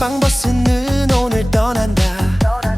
왕버스는 오늘 떠난다.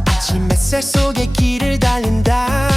아침 햇살 속에 길을 달린다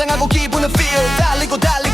저장하고 기분은 feel. 달리고 달리고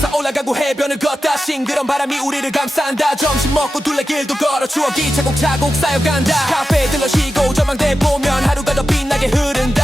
전등사 올라가고 해변을 걷다. 싱그런 바람이 우리를 감싼다. 점심 먹고 둘레길도 걸어 추억이 차곡차곡 쌓여간다. 카페에 들러 쉬고 전망대 보면 하루가 더 빛나게 흐른다